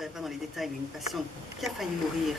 Je ne pas dans les détails, mais une patiente qui a failli mourir.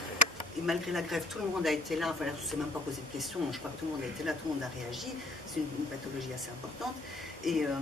Et malgré la grève, tout le monde a été là. Enfin, je ne s'est même pas posé de questions. Je crois que tout le monde a été là, tout le monde a réagi. C'est une, pathologie assez importante. Et euh,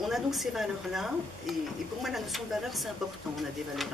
on a donc ces valeurs-là. Et, pour moi, la notion de valeur, c'est important. On a des valeurs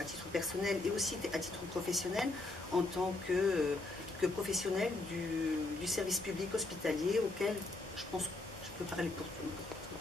à titre personnel et aussi à titre professionnel en tant que, euh, professionnel du, service public hospitalier auquel je pense, je peux parler pour,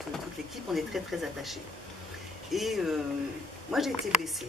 toute, l'équipe, on est très très attachés. Et euh, moi, j'ai été blessée,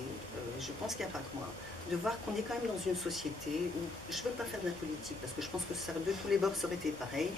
je pense qu'il n'y a pas que moi, de voir qu'on est quand même dans une société où, je ne veux pas faire de la politique, parce que je pense que de tous les bords, ça aurait été pareil,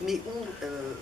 mais où, euh,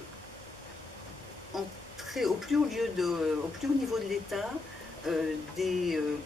au, plus haut niveau de l'État, euh, des euh,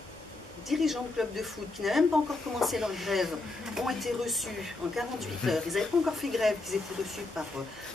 dirigeants de clubs de foot qui n'avaient même pas encore commencé leur grève ont été reçus en 48 heures. Ils n'avaient pas encore fait grève, ils étaient reçus par,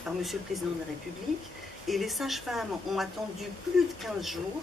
par le Président de la République. Et les sages-femmes ont attendu plus de 15 jours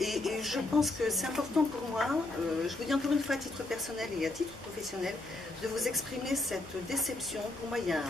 et, je pense que c'est important pour moi, euh, je vous dis encore une fois à titre personnel et à titre professionnel, de vous exprimer cette déception. Pour moi, il y a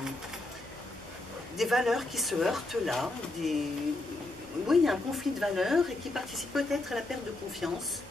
des valeurs qui se heurtent là, oui, il y a un conflit de valeurs et qui participe peut-être à la perte de confiance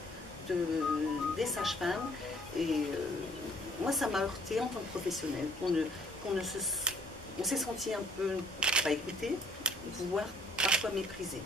des sages-femmes. Et euh, moi, ça m'a heurté en tant que professionnel, qu'on ne, ne se, on s'est senti un peu pas écouté, voire parfois méprisé.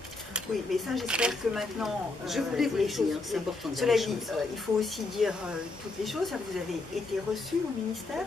Oui, mais ça, j'espère que maintenant. je voulais euh, vous les choses. C'est important. Cela dit, euh, il faut aussi dire euh, toutes les choses. Vous avez été reçu au ministère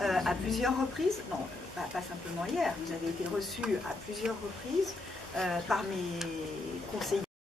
à, plusieurs reprises. Non, pas, simplement hier. Vous avez été reçu à plusieurs reprises par mes conseillers